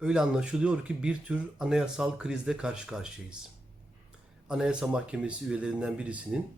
öyle anlaşılıyor ki bir tür anayasal krizle karşı karşıyayız. Anayasa Mahkemesi üyelerinden birisinin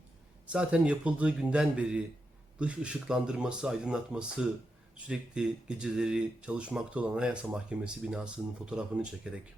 zaten yapıldığı günden beri dış ışıklandırması, aydınlatması, sürekli geceleri çalışmakta olan Anayasa Mahkemesi binasının fotoğrafını çekerek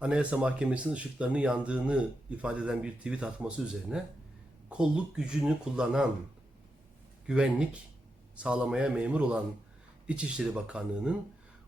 Anayasa Mahkemesi'nin ışıklarının yandığını ifade eden bir tweet atması üzerine kolluk gücünü kullanan güvenlik sağlamaya memur olan İçişleri Bakanlığı'nın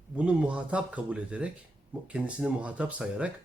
bunu muhatap kabul ederek, kendisini muhatap sayarak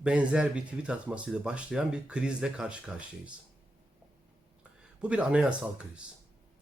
benzer bir tweet atmasıyla başlayan bir krizle karşı karşıyayız. Bu bir anayasal kriz.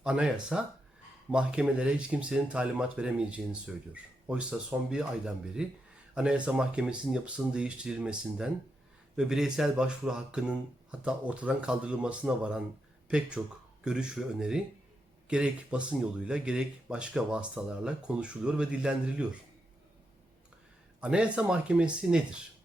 Anayasa mahkemelere hiç kimsenin talimat veremeyeceğini söylüyor. Oysa son bir aydan beri Anayasa Mahkemesi'nin yapısının değiştirilmesinden ve bireysel başvuru hakkının hatta ortadan kaldırılmasına varan pek çok görüş ve öneri gerek basın yoluyla gerek başka vasıtalarla konuşuluyor ve dillendiriliyor. Anayasa Mahkemesi nedir?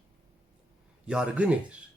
Yargı nedir?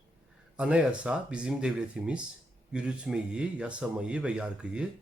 Anayasa bizim devletimiz yürütmeyi, yasamayı ve yargıyı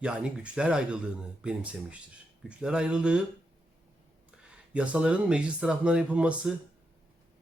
yani güçler ayrılığını benimsemiştir. Güçler ayrılığı yasaların meclis tarafından yapılması,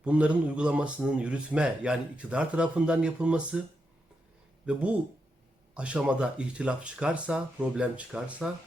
bunların uygulamasının yürütme yani iktidar tarafından yapılması ve bu aşamada ihtilaf çıkarsa, problem çıkarsa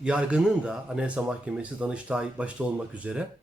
yargının da Anayasa Mahkemesi, Danıştay başta olmak üzere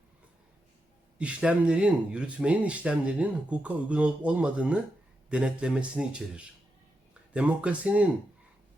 işlemlerin, yürütmenin işlemlerinin hukuka uygun olup olmadığını denetlemesini içerir. Demokrasinin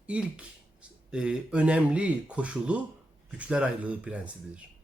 ilk e, önemli koşulu güçler ayrılığı prensibidir.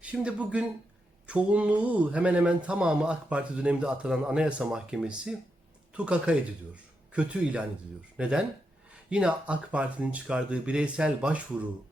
Şimdi bugün çoğunluğu hemen hemen tamamı AK Parti döneminde atanan Anayasa Mahkemesi tukaka ediliyor. Kötü ilan ediliyor. Neden? Yine AK Parti'nin çıkardığı bireysel başvuru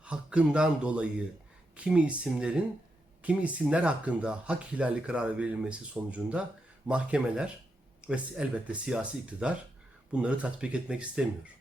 hakkından dolayı kimi isimlerin kimi isimler hakkında hak ihlali kararı verilmesi sonucunda mahkemeler ve elbette siyasi iktidar bunları tatbik etmek istemiyor.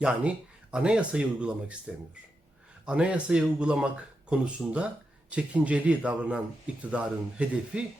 Yani anayasayı uygulamak istemiyor. Anayasayı uygulamak konusunda çekinceli davranan iktidarın hedefi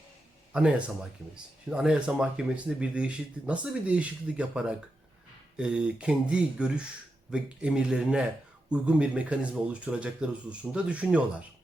Anayasa Mahkemesi. Şimdi Anayasa Mahkemesi'nde bir değişiklik, nasıl bir değişiklik yaparak e, kendi görüş ve emirlerine uygun bir mekanizma oluşturacakları hususunda düşünüyorlar.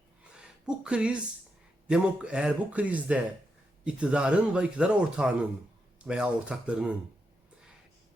Bu kriz, demok eğer bu krizde iktidarın ve iktidar ortağının veya ortaklarının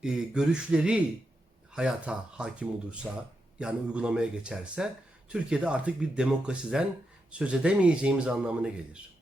e, görüşleri hayata hakim olursa, yani uygulamaya geçerse, Türkiye'de artık bir demokrasiden söz edemeyeceğimiz anlamına gelir.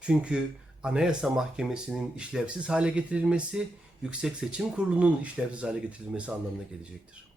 Çünkü Anayasa Mahkemesi'nin işlevsiz hale getirilmesi, Yüksek Seçim Kurulu'nun işlevsiz hale getirilmesi anlamına gelecektir.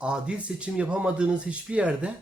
Adil seçim yapamadığınız hiçbir yerde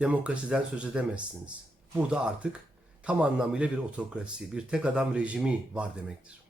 demokrasiden söz edemezsiniz. Burada artık tam anlamıyla bir otokrasi, bir tek adam rejimi var demektir.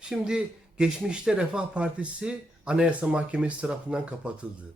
Şimdi geçmişte Refah Partisi Anayasa Mahkemesi tarafından kapatıldı.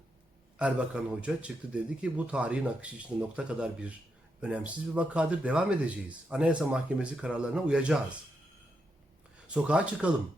Erbakan Hoca çıktı dedi ki bu tarihin akışı içinde nokta kadar bir önemsiz bir vakadır. Devam edeceğiz. Anayasa Mahkemesi kararlarına uyacağız. Sokağa çıkalım,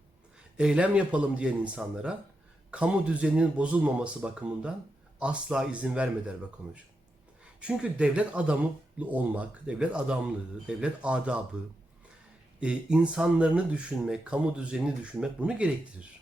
eylem yapalım diyen insanlara kamu düzeninin bozulmaması bakımından asla izin vermedi Erbakan Hoca. Çünkü devlet adamı olmak, devlet adamlığı, devlet adabı, e, insanlarını düşünmek, kamu düzenini düşünmek bunu gerektirir.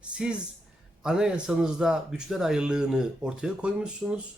Siz anayasanızda güçler ayrılığını ortaya koymuşsunuz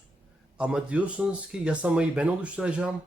ama diyorsunuz ki yasamayı ben oluşturacağım,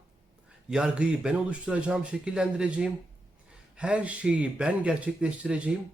yargıyı ben oluşturacağım, şekillendireceğim, her şeyi ben gerçekleştireceğim,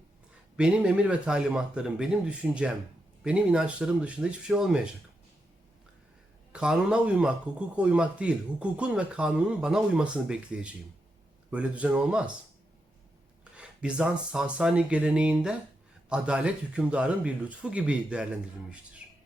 benim emir ve talimatlarım, benim düşüncem, benim inançlarım dışında hiçbir şey olmayacak. Kanuna uymak, hukuka uymak değil, hukukun ve kanunun bana uymasını bekleyeceğim. Böyle düzen olmaz. Bizans Sasani geleneğinde adalet hükümdarın bir lütfu gibi değerlendirilmiştir.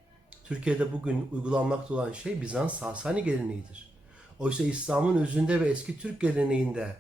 Türkiye'de bugün uygulanmakta olan şey Bizans Sasani geleneğidir. Oysa İslam'ın özünde ve eski Türk geleneğinde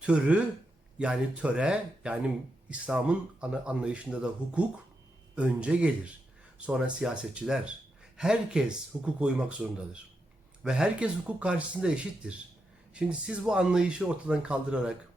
törü yani töre yani İslam'ın anlayışında da hukuk önce gelir. Sonra siyasetçiler. Herkes hukuk uymak zorundadır. Ve herkes hukuk karşısında eşittir. Şimdi siz bu anlayışı ortadan kaldırarak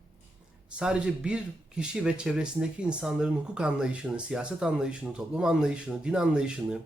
sadece bir kişi ve çevresindeki insanların hukuk anlayışını, siyaset anlayışını, toplum anlayışını, din anlayışını,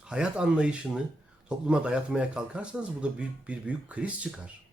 hayat anlayışını topluma dayatmaya kalkarsanız burada bir, bir büyük kriz çıkar.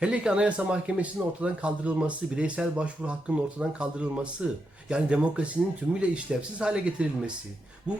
Hele ki Anayasa Mahkemesi'nin ortadan kaldırılması, bireysel başvuru hakkının ortadan kaldırılması, yani demokrasinin tümüyle işlevsiz hale getirilmesi, bu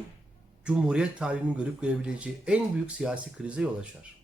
Cumhuriyet tarihinin görüp görebileceği en büyük siyasi krize yol açar.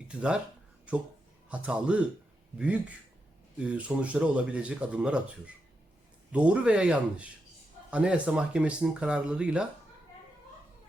İktidar çok hatalı, büyük e, sonuçları olabilecek adımlar atıyor. Doğru veya yanlış. Anayasa Mahkemesi'nin kararlarıyla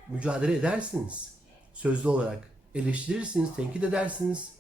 mücadele edersiniz. Sözlü olarak eleştirirsiniz, tenkit edersiniz.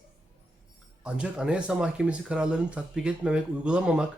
Ancak Anayasa Mahkemesi kararlarını tatbik etmemek, uygulamamak,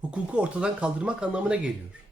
hukuku ortadan kaldırmak anlamına geliyor.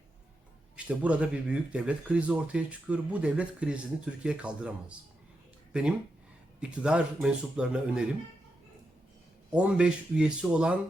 İşte burada bir büyük devlet krizi ortaya çıkıyor. Bu devlet krizini Türkiye kaldıramaz. Benim iktidar mensuplarına önerim 15 üyesi olan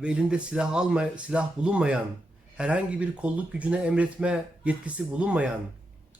ve elinde silah alma, silah bulunmayan, herhangi bir kolluk gücüne emretme yetkisi bulunmayan,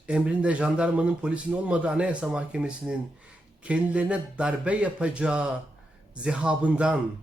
emrinde jandarmanın polisin olmadığı Anayasa Mahkemesi'nin kendilerine darbe yapacağı zehabından,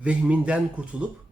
vehminden kurtulup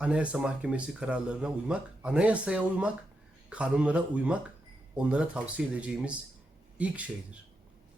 Anayasa Mahkemesi kararlarına uymak, anayasaya uymak, kanunlara uymak onlara tavsiye edeceğimiz ilk şeydir.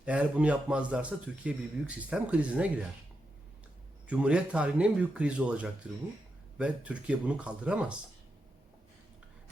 Eğer bunu yapmazlarsa Türkiye bir büyük sistem krizine girer. Cumhuriyet tarihinin en büyük krizi olacaktır bu ve Türkiye bunu kaldıramaz.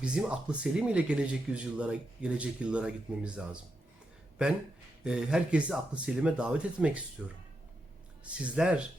Bizim aklı selim ile gelecek yüzyıllara, gelecek yıllara gitmemiz lazım. Ben e, herkesi aklı selime davet etmek istiyorum. Sizler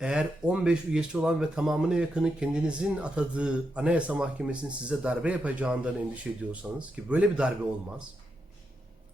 eğer 15 üyesi olan ve tamamına yakını kendinizin atadığı Anayasa Mahkemesi'nin size darbe yapacağından endişe ediyorsanız ki böyle bir darbe olmaz.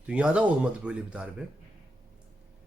Dünyada olmadı böyle bir darbe.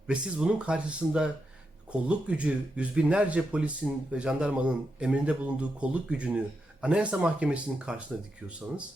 Ve siz bunun karşısında kolluk gücü, yüz binlerce polisin ve jandarmanın emrinde bulunduğu kolluk gücünü Anayasa Mahkemesi'nin karşısına dikiyorsanız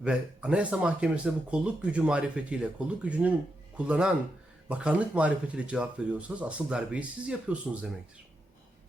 ve Anayasa Mahkemesi'ne bu kolluk gücü marifetiyle, kolluk gücünün kullanan bakanlık marifetiyle cevap veriyorsanız asıl darbeyi siz yapıyorsunuz demektir.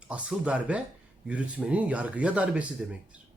Asıl darbe yürütmenin yargıya darbesi demektir.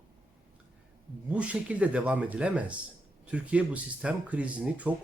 Bu şekilde devam edilemez. Türkiye bu sistem krizini çok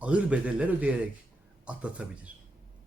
ağır bedeller ödeyerek atlatabilir.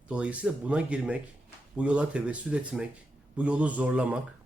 Dolayısıyla buna girmek, bu yola tevessül etmek, bu yolu zorlamak,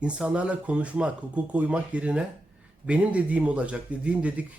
insanlarla konuşmak, hukuka uymak yerine benim dediğim olacak, dediğim dedik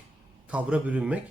tavra bürünmek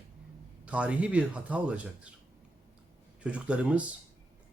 tarihi bir hata olacaktır. Çocuklarımız,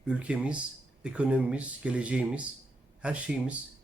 ülkemiz, ekonomimiz, geleceğimiz, her şeyimiz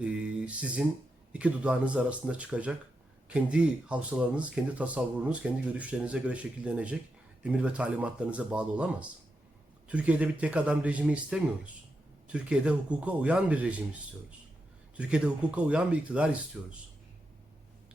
e, sizin iki dudağınız arasında çıkacak. Kendi havsalarınız, kendi tasavvurunuz, kendi görüşlerinize göre şekillenecek. Emir ve talimatlarınıza bağlı olamaz. Türkiye'de bir tek adam rejimi istemiyoruz. Türkiye'de hukuka uyan bir rejim istiyoruz. Türkiye'de hukuka uyan bir iktidar istiyoruz.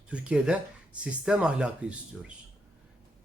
Türkiye'de sistem ahlakı istiyoruz.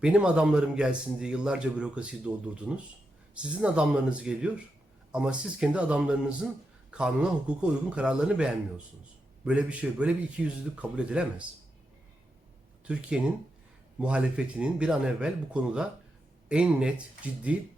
Benim adamlarım gelsin diye yıllarca bürokrasiyi doldurdunuz. Sizin adamlarınız geliyor ama siz kendi adamlarınızın kanuna, hukuka uygun kararlarını beğenmiyorsunuz. Böyle bir şey, böyle bir ikiyüzlülük kabul edilemez. Türkiye'nin muhalefetinin bir an evvel bu konuda en net, ciddi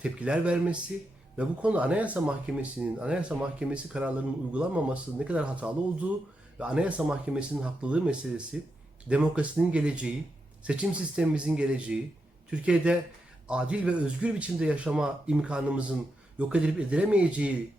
tepkiler vermesi ve bu konuda Anayasa Mahkemesi'nin, Anayasa Mahkemesi kararlarının uygulanmaması ne kadar hatalı olduğu ve Anayasa Mahkemesi'nin haklılığı meselesi, demokrasinin geleceği, seçim sistemimizin geleceği, Türkiye'de adil ve özgür biçimde yaşama imkanımızın yok edilip edilemeyeceği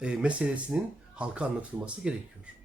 e, meselesinin halka anlatılması gerekiyor.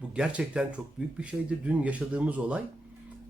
Bu gerçekten çok büyük bir şeydir. Dün yaşadığımız olay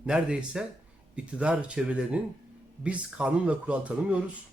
neredeyse iktidar çevrelerinin biz kanun ve kural tanımıyoruz.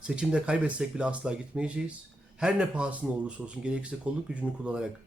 Seçimde kaybetsek bile asla gitmeyeceğiz. Her ne pahasına olursa olsun gerekirse kolluk gücünü kullanarak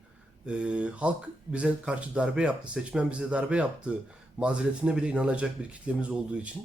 e, halk bize karşı darbe yaptı, seçmen bize darbe yaptı mazeretine bile inanacak bir kitlemiz olduğu için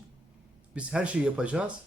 biz her şeyi yapacağız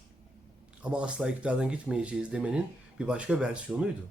ama asla iktidardan gitmeyeceğiz demenin bir başka versiyonuydu.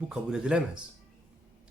Bu kabul edilemez.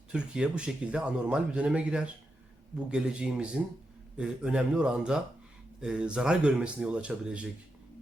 Türkiye bu şekilde anormal bir döneme girer. Bu geleceğimizin e, önemli oranda e, zarar görmesine yol açabilecek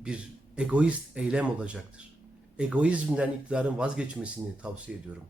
bir egoist eylem olacaktır. Egoizmden iktidarın vazgeçmesini tavsiye ediyorum.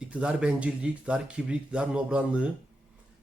İktidar bencilliği, iktidar kibri, iktidar nobranlığı,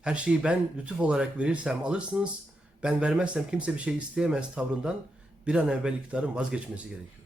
her şeyi ben lütuf olarak verirsem alırsınız, ben vermezsem kimse bir şey isteyemez tavrından bir an evvel iktidarın vazgeçmesi gerekiyor.